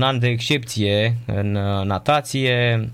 un an de excepție în natație.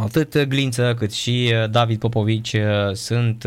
Atât Glință cât și David Popovici sunt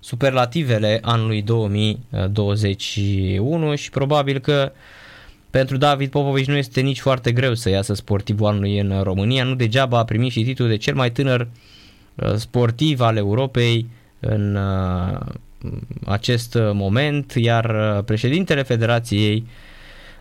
superlativele anului 2021 și probabil că pentru David Popovici nu este nici foarte greu să iasă sportivul anului în România. Nu degeaba a primit și titlul de cel mai tânăr sportiv al Europei în acest moment, iar președintele Federației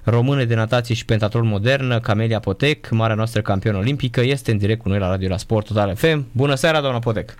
Române de Natație și Pentatlon Modern, Camelia Potec, marea noastră campionă olimpică, este în direct cu noi la Radio la Sport Total FM. Bună seara, doamna Potec!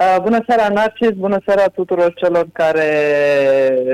Uh, bună seara, Narcis! Bună seara tuturor celor care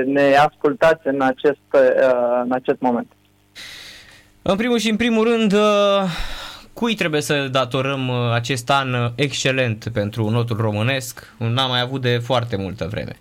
ne ascultați în acest, uh, în acest moment. În primul și în primul rând, uh, cui trebuie să datorăm acest an excelent pentru notul românesc? N-am mai avut de foarte multă vreme.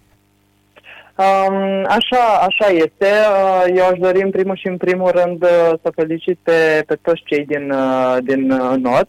Um, așa, așa este. Uh, eu aș dori în primul și în primul rând uh, să felicit pe, pe toți cei din, uh, din NOT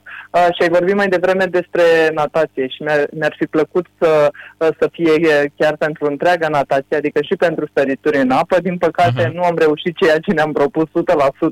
și ai vorbit mai devreme despre natație și mi-ar, mi-ar fi plăcut să, să fie chiar pentru întreaga natație, adică și pentru sărituri în apă. Din păcate uh-huh. nu am reușit ceea ce ne-am propus 100%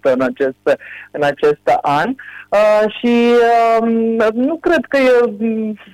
în acest, în acest an. Uh, și uh, nu cred că e,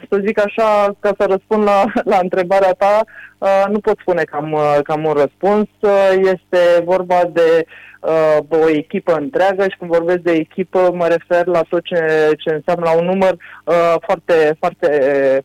să zic așa, ca să răspund la, la întrebarea ta, uh, nu pot spune că am, uh, că am un răspuns. Uh, este vorba de uh, o echipă întreagă și când vorbesc de echipă mă refer la tot ce, ce înseamnă la un număr uh, foarte, foarte,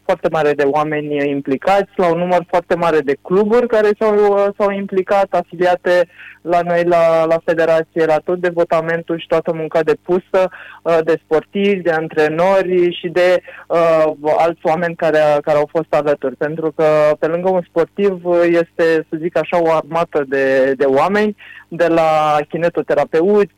foarte mare de oameni implicați, la un număr foarte mare de cluburi care s-au, uh, s-au implicat, afiliate la noi la, la federație, la tot devotamentul și toată munca depusă uh, de sportivi, de antrenori și de uh, alți oameni care, care au fost alături. Pentru că pe lângă un sportiv este, să zic așa, o armată de, de oameni, de la kinetoterapeuți,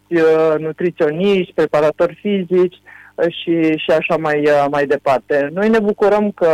uh, nutriționiști, preparatori fizici uh, și, și așa mai, uh, mai departe. Noi ne bucurăm că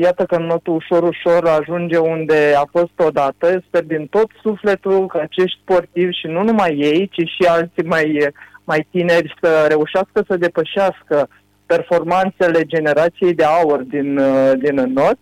Iată că notul ușor, ușor ajunge unde a fost odată. Sper din tot sufletul că acești sportivi și nu numai ei, ci și alții mai, mai tineri să reușească să depășească performanțele generației de aur din, din not.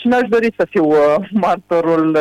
Și mi-aș dori să fiu martorul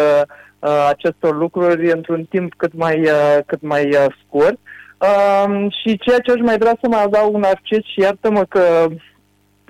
uh, acestor lucruri într-un timp cât mai, uh, cât mai uh, scurt. Uh, și ceea ce aș mai vrea să mai adaug un arcet și iartă-mă că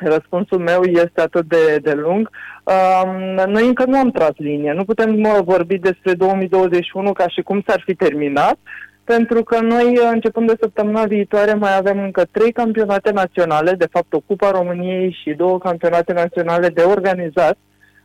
răspunsul meu este atât de, de lung. Uh, noi încă nu am tras linie. Nu putem uh, vorbi despre 2021 ca și cum s-ar fi terminat, pentru că noi, uh, începând de săptămâna viitoare, mai avem încă trei campionate naționale, de fapt o Cupa României și două campionate naționale de organizat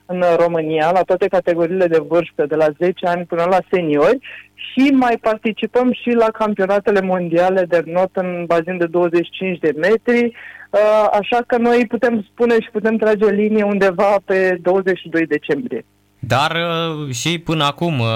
în România, la toate categoriile de vârstă, de la 10 ani până la seniori și mai participăm și la campionatele mondiale de not în bazin de 25 de metri, uh, așa că noi putem spune și putem trage o linie undeva pe 22 decembrie. Dar uh, și până acum uh,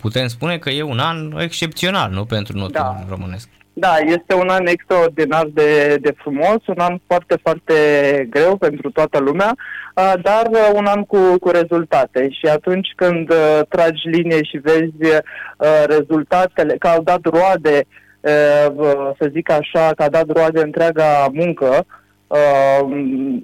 putem spune că e un an excepțional, nu, pentru notul da. românesc. Da, este un an extraordinar de, de frumos, un an foarte, foarte greu pentru toată lumea, dar un an cu, cu rezultate. Și atunci când tragi linie și vezi rezultatele, că au dat roade, să zic așa, că a dat roade întreaga muncă,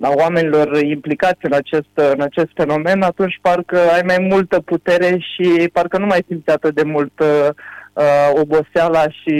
a oamenilor implicați în acest, în acest fenomen, atunci parcă ai mai multă putere și parcă nu mai simți atât de mult uh, oboseala și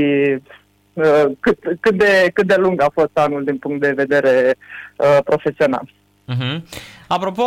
Uh, cât, cât, de, cât de lung a fost anul din punct de vedere uh, profesional. Uh-huh. Apropo,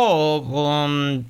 um,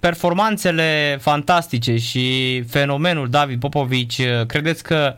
performanțele fantastice și fenomenul David Popovici, uh, credeți că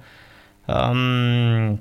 um,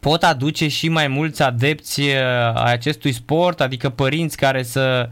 pot aduce și mai mulți adepți uh, a acestui sport, adică părinți care să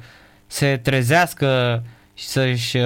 se trezească și să-și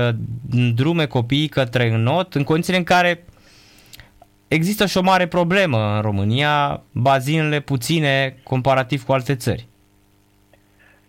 drume copiii către înot, în condițiile în care există și o mare problemă în România, bazinele puține comparativ cu alte țări.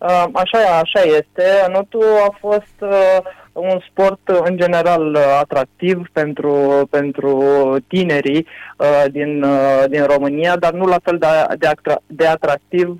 Uh, așa, așa este. Notul a fost uh, un sport în general atractiv pentru, pentru tinerii uh, din, din România, dar nu la fel de, de, de atractiv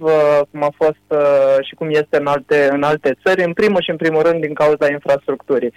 cum a fost și cum este în alte, în alte țări, în primul și în primul rând din cauza infrastructurii.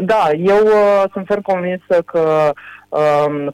Da, eu sunt ferm convinsă că um,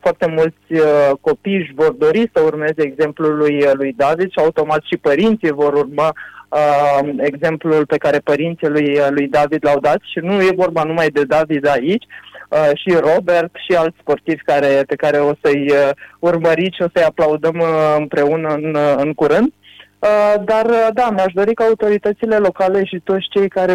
foarte mulți uh, copii își vor dori să urmeze exemplul lui, lui David și automat și părinții vor urma uh, exemplul pe care părinții lui, lui David l-au dat și nu e vorba numai de David aici, uh, și Robert și alți sportivi care, pe care o să-i uh, urmăriți și o să-i aplaudăm uh, împreună în, uh, în curând. Uh, dar, uh, da, mi-aș dori ca autoritățile locale și toți cei care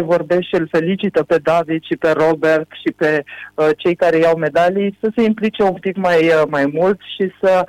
vorbesc și îl felicită pe David și pe Robert și pe uh, cei care iau medalii să se implice un pic mai, uh, mai mult și să uh,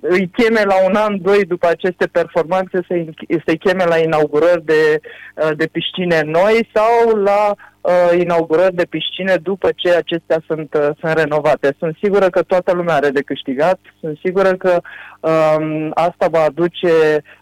îi cheme la un an, doi după aceste performanțe, să-i, să-i cheme la inaugurări de, uh, de piscine noi sau la uh, inaugurări de piscine după ce acestea sunt, uh, sunt renovate. Sunt sigură că toată lumea are de câștigat, sunt sigură că uh, asta va aduce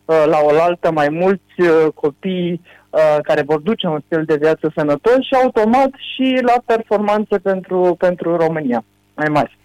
uh, la oaltă mai mulți uh, copii uh, care vor duce un stil de viață sănătos și automat și la performanțe pentru, pentru România mai mari.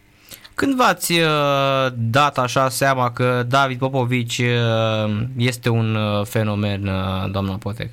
Când v-ați uh, dat așa seama că David Popovici uh, este un uh, fenomen, uh, doamna Potec?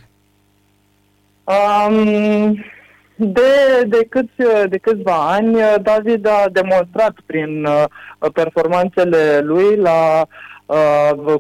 Um, de, de, câți, de câțiva ani, David a demonstrat prin uh, performanțele lui la uh,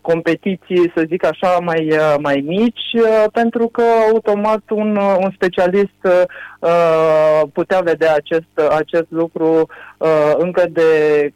competiții, să zic așa, mai, uh, mai mici, uh, pentru că automat un, uh, un specialist uh, putea vedea acest, acest lucru uh, încă de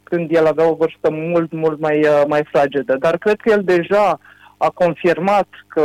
când el avea o vârstă mult, mult mai, uh, mai fragedă. Dar cred că el deja a confirmat că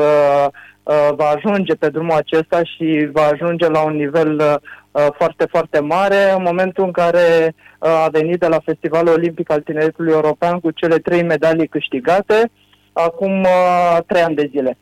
uh, va ajunge pe drumul acesta și va ajunge la un nivel uh, foarte, foarte mare în momentul în care uh, a venit de la Festivalul Olimpic al Tineretului European cu cele trei medalii câștigate acum uh, trei ani de zile.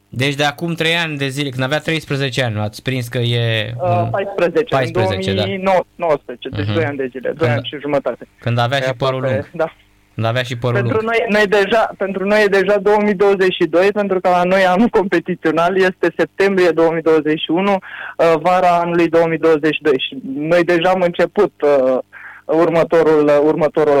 Deci de acum 3 ani de zile, când avea 13 ani, ați prins că e... Uh, 14, 14, în da. 2019, deci Mhm. 2 ani de zile, 2 Când- ani și jumătate. Când avea și E părul aproape- lung. Da. Când avea și părul Pentru lung. noi, noi deja, pentru noi e deja 2022, pentru că la noi anul competițional este septembrie 2021, uh, vara anului 2022 și noi deja am început uh, următorul, uh, următorul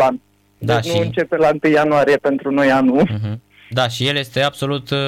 an. Da, deci nu și- începe la 1 ianuarie pentru noi anul. Mhm. Da, și el este absolut uh,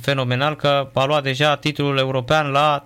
fenomenal că a luat deja titlul european la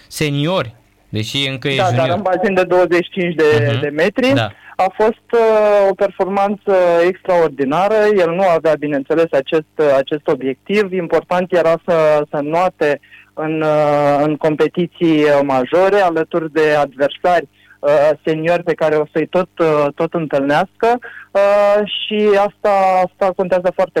seniori, deși încă e Da, dar junior. în bazin de 25 de, Mhm. de metri. Da. A fost uh, o performanță extraordinară. El nu avea, bineînțeles, acest, uh, acest obiectiv. Important era să, să noate în, uh, în competiții uh, majore, alături de adversari uh, seniori pe care o să-i tot, uh, tot întâlnească uh, și asta, asta contează foarte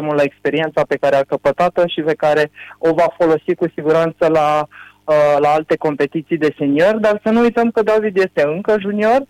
mult la experiența pe care a căpătat-o și pe care o va folosi cu siguranță la, uh, la alte competiții de senior, dar să nu uităm că David este încă junior,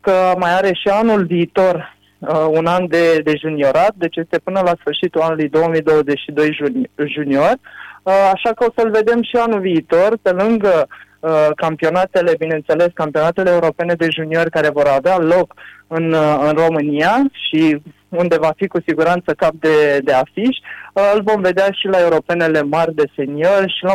că mai are și anul viitor uh, un an de, de juniorat, deci este până la sfârșitul anului 2022 juni- junior, uh, așa că o să-l vedem și anul viitor, pe lângă uh, campionatele, bineînțeles, campionatele europene de juniori care vor avea loc în, uh, în România și unde va fi cu siguranță cap de, de afiș, uh, îl vom vedea și la europenele mari de seniori și la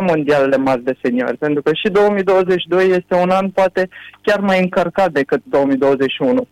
mondialele mari de seniori, pentru că și 2022 este un an poate chiar mai încărcat decât 2021.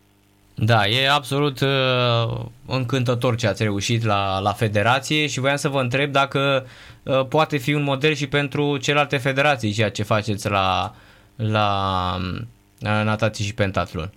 Da, e absolut uh, încântător ce ați reușit la, la federație și voiam să vă întreb dacă uh, poate fi un model și pentru celelalte federații ceea ce faceți la, la uh, natații și pentatlon.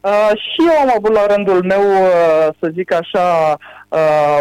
Uh, și eu am avut la rândul meu, uh, să zic așa, uh,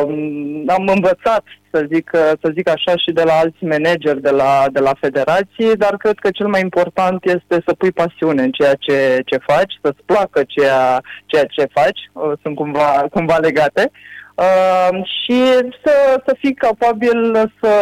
am învățat, să zic, uh, să zic așa, și de la alți manageri de la, de la federație, dar cred că cel mai important este să pui pasiune în ceea ce, ce faci, să-ți placă ceea, ceea ce faci, uh, sunt cumva, cumva legate, uh, și să, să fii capabil să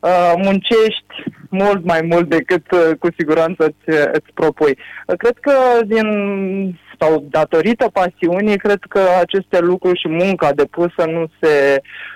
uh, muncești mult mai mult decât uh, cu siguranță îți, îți propui. Uh, Cred că din sau datorită pasiunii, cred că aceste lucruri și munca depusă nu se uh,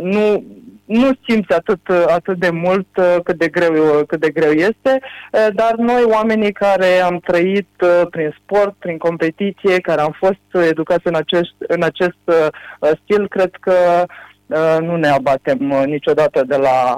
nu, nu simți atât, atât de mult uh, cât de greu, cât de greu este, uh, dar noi oamenii care am trăit uh, prin sport, prin competiție, care am fost educați în acest, în acest uh, stil, cred că uh, nu ne abatem uh, niciodată de la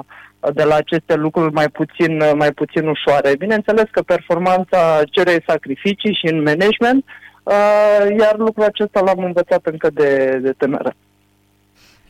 de la aceste lucruri mai puțin, mai puțin ușoare. Bineînțeles că performanța cere sacrificii și în management, uh, iar lucrul acesta l-am învățat încă de, de temeră.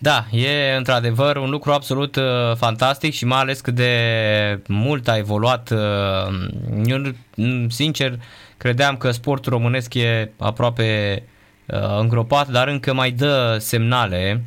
Da, e într-adevăr un lucru absolut uh, fantastic și mai ales cât de mult a evoluat. Uh, eu, mm, sincer, credeam că sportul românesc e aproape uh, îngropat, dar încă mai dă semnale,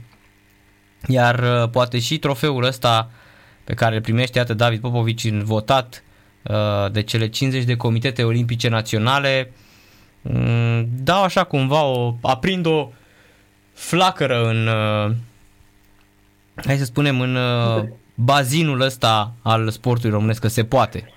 iar uh, poate și trofeul ăsta pe care îl primește, iată, David Popovici în votat uh, de cele 50 de comitete olimpice naționale, um, dau așa cumva o, aprind o flacără în, uh, hai să spunem, în uh, bazinul ăsta al sportului românesc, că se poate.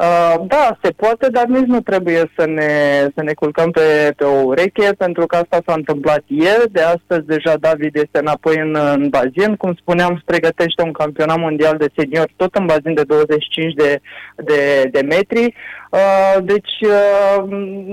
Uh, da, se poate, dar nici nu trebuie să ne, să ne culcăm pe, pe o ureche, pentru că asta s-a întâmplat ieri. De astăzi deja David este înapoi în, în bazin. Cum spuneam, se pregătește un campionat mondial de senior, tot în bazin de 25 de, de, de metri. Uh, deci uh,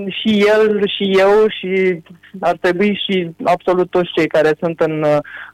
și el și eu și ar trebui și absolut toți cei care sunt în,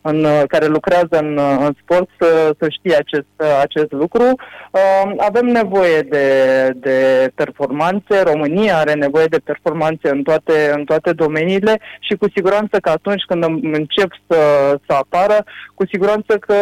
în care lucrează în, în sport să, să știe acest, acest lucru. Uh, avem nevoie de, de performanțe, România are nevoie de performanțe în toate, în toate domeniile și cu siguranță că atunci când încep să, să apară, cu siguranță că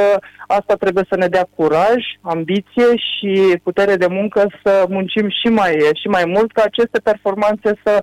asta trebuie să ne dea curaj, ambiție și putere de muncă să muncim și mai, și mai mult ca aceste performanțe să,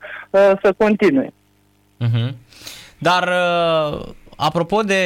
să continue. Uh-huh. Dar uh, apropo de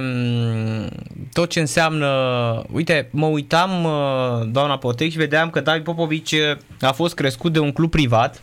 mm, tot ce înseamnă, uite, mă uitam, uh, doamna Potec, și vedeam că David Popovici uh, a fost crescut de un club privat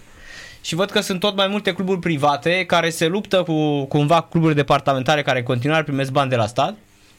și văd că sunt tot mai multe cluburi private care se luptă cu cumva cluburi departamentare care în continuare primesc bani de la stat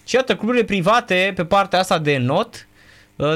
și iată, cluburile private pe partea asta de not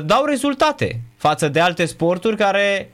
dau rezultate față de alte sporturi care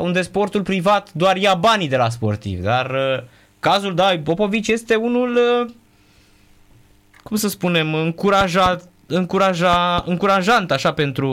unde sportul privat doar ia banii de la sportiv, dar cazul, da, Popovici este unul, uh, cum să spunem, încurajat, încuraja, încurajant așa pentru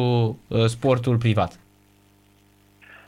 uh, sportul privat.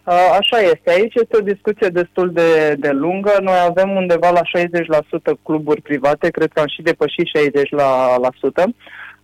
Uh, așa este. Aici este o discuție destul de, de lungă. Noi avem undeva la 60% cluburi private, cred că am și depășit 60%. La, la sută.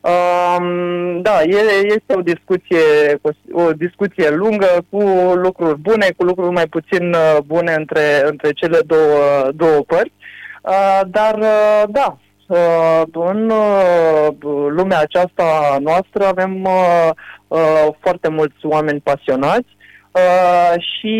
Um, da, e, este o discuție, o discuție lungă cu lucruri bune, cu lucruri mai puțin uh, bune între, între cele două, două părți. Uh, dar, uh, da, uh, în uh, lumea aceasta noastră avem uh, uh, foarte mulți oameni pasionați uh, și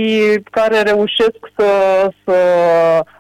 care reușesc să, să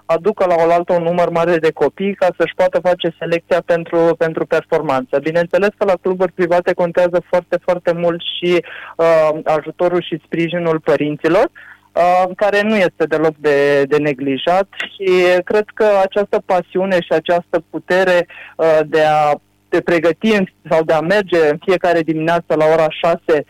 aducă la oaltă un număr mare de copii ca să-și poată face selecția pentru, pentru performanță. Bineînțeles că la cluburi private contează foarte, foarte mult și uh, ajutorul și sprijinul părinților, uh, care nu este deloc de, de neglijat și cred că această pasiune și această putere uh, de a te pregăti sau de a merge în fiecare dimineață la ora 6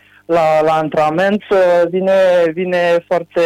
la, la antrenament uh, vine, vine foarte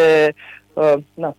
uh, na,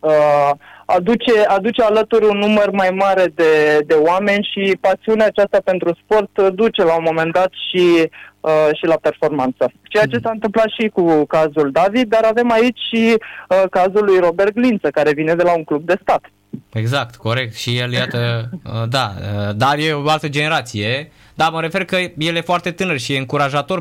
uh, aduce, aduce alături un număr mai mare de, de oameni și pasiunea aceasta pentru sport duce la un moment dat și, uh, și la performanță. Ceea ce s-a întâmplat și cu cazul David, dar avem aici și uh, cazul lui Robert Glință, care vine de la un club de stat. Exact, corect. Și el, iată, uh, da, uh, dar e o altă generație. Da, mă refer că el e foarte tânăr și e încurajator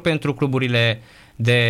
pentru cluburile de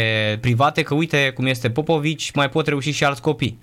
private, că uite cum este Popovici, mai pot reuși și alți copii.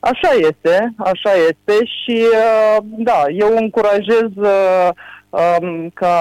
Așa este, așa este și uh, da, eu încurajez uh, um, ca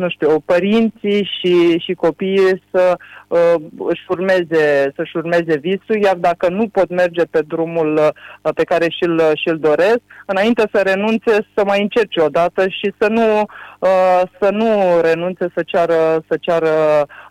nu știu, părinții și, și copiii să uh, își urmeze, să-și urmeze visul, iar dacă nu pot merge pe drumul uh, pe care și-l, și-l doresc, înainte să renunțe, să mai încerce odată și să nu, uh, să nu renunțe să ceară, să ceară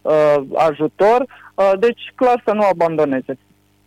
uh, ajutor, uh, deci clar să nu abandoneze.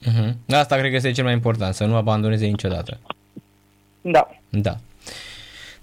Uh-huh. Asta cred că este cel mai important, să nu abandoneze niciodată. Da. Da.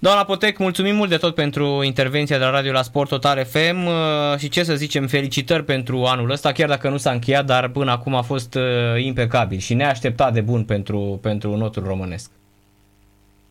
Doamna Potec, mulțumim mult de tot pentru intervenția de la Radio la Sport Total FM uh, și ce să zicem, felicitări pentru anul ăsta, chiar dacă nu s-a încheiat, dar până acum a fost uh, impecabil și neașteptat de bun pentru, pentru notul românesc.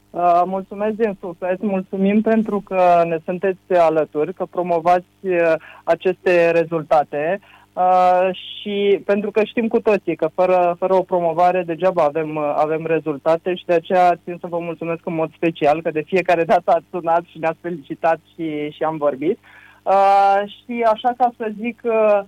Uh, mulțumesc din suflet, mulțumim pentru că ne sunteți alături, că promovați uh, aceste rezultate. Uh, și pentru că știm cu toții că fără, fără o promovare degeaba avem, uh, avem rezultate și de aceea țin să vă mulțumesc în mod special că de fiecare dată ați sunat și ne-ați felicitat și, și am vorbit. Uh, și așa ca să zic, uh,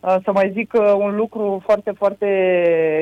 uh, să mai zic uh, un lucru foarte, foarte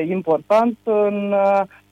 important. În,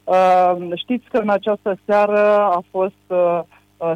uh, știți că în această seară a fost uh,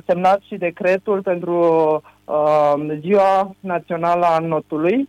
semnat și decretul pentru uh, Ziua Națională a Notului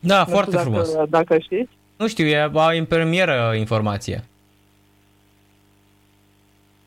da, nu foarte dacă, frumos. Dacă știți. Nu știu, e în premieră informația.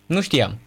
Nu știam.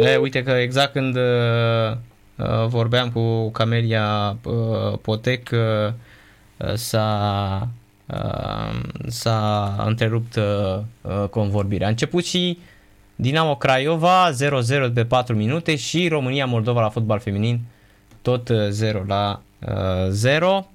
E, uite că exact când uh, uh, vorbeam cu Camelia uh, Potec uh, s-a, uh, s-a întrerupt uh, uh, convorbirea. A început și Dinamo Craiova 0-0 de 4 minute și România-Moldova la fotbal feminin tot 0 uh, la uh, 0.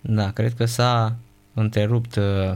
Da, cred că s-a întrerupt uh,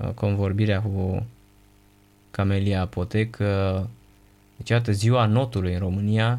uh, convorbirea cu Camelia Potec. Uh, deci, iată, ziua notului în România.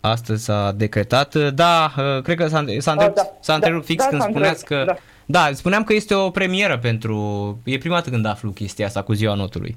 Astăzi s-a decretat. Da, uh, cred că s-a, s-a, întrerupt, da, s-a întrerupt da, fix da, când spuneați că... Da. da, spuneam că este o premieră pentru... E prima dată când aflu chestia asta cu ziua notului.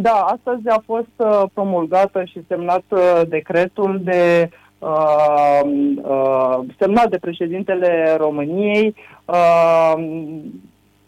Da, astăzi a fost uh, promulgată și semnat uh, decretul de uh, uh, semnat de președintele României uh,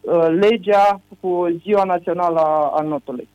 uh, legea cu Ziua Națională a, a Notului.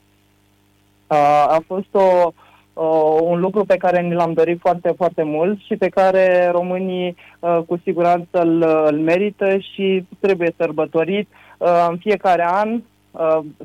Uh, a fost o, uh, un lucru pe care ni l-am dorit foarte, foarte mult și pe care românii uh, cu siguranță îl, îl merită și trebuie sărbătorit uh, în fiecare an Uh,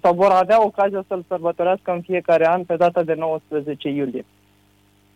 sau vor avea ocazia să-l sărbătorească în fiecare an pe data de 19 iulie.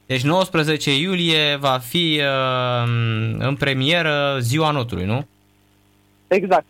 Deci 19 iulie va fi uh, în premieră ziua notului, nu? Exact.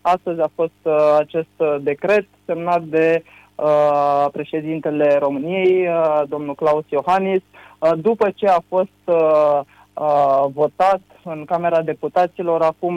Astăzi a fost uh, acest uh, decret semnat de uh, președintele României, uh, domnul Claus Iohannis, uh, după ce a fost uh, uh, votat în Camera Deputaților acum,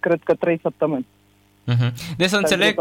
cred că, trei săptămâni. Uh-huh. Deci să înțeleg,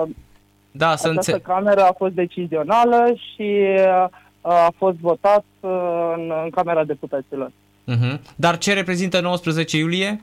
da, să Această înțe- cameră a fost decizională și uh, a fost votat uh, în, în Camera Deputaților. Uh-huh. Dar ce reprezintă 19 iulie?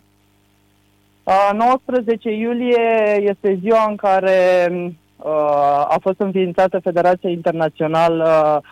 19 iulie este ziua în care a fost înființată Federația Internațională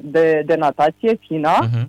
de, de Natație, FINA. Uh-huh.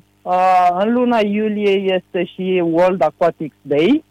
În luna iulie este și World Aquatics Day.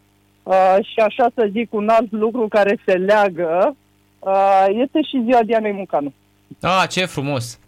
Și așa să zic un alt lucru care se leagă Uh, este și ziua Dianei Mucanu. Ah, ce frumos!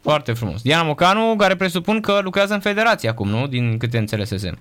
Foarte frumos. Diana Mucanu, care presupun că lucrează în federație acum, nu? Din câte înțelesesem.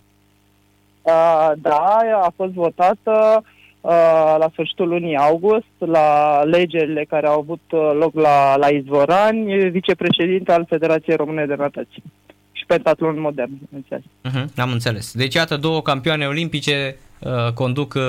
Uh, da, a fost votată uh, la sfârșitul lunii august, la legerile care au avut uh, loc la, la Izvorani, vicepreședinte al Federației Române de Natație și pentatlon modern. Uh-huh, am înțeles. Deci, iată, două campioane olimpice uh, conduc uh,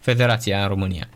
federația în România.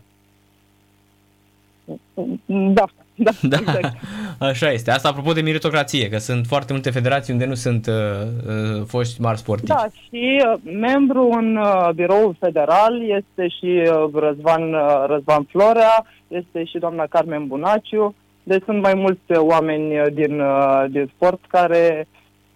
Da, da, da, exact. Așa este. Asta apropo de meritocrație, că sunt foarte multe federații unde nu sunt uh, uh, foști mari sportivi. Da, și uh, membru în uh, biroul federal este și uh, Răzvan, uh, Răzvan Florea, este și doamna Carmen Bunaciu, deci sunt mai mulți oameni uh, din, uh, din sport care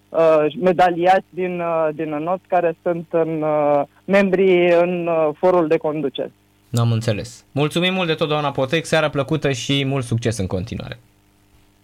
uh, medaliați din, uh, din not care sunt în, uh, membrii în uh, forul de conducere. N-am înțeles. Mulțumim mult de tot, doamna Potec, seara plăcută și mult succes în continuare.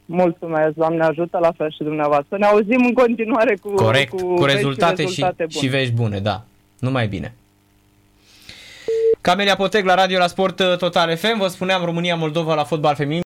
Mulțumesc, Doamne ajută, la fel și dumneavoastră. Ne auzim în continuare cu, Corect, cu, cu rezultate, și, rezultate și, și vești bune, da. Numai bine. Camelia Potec la radio la Sport Total FM, vă spuneam România-Moldova la fotbal feminin.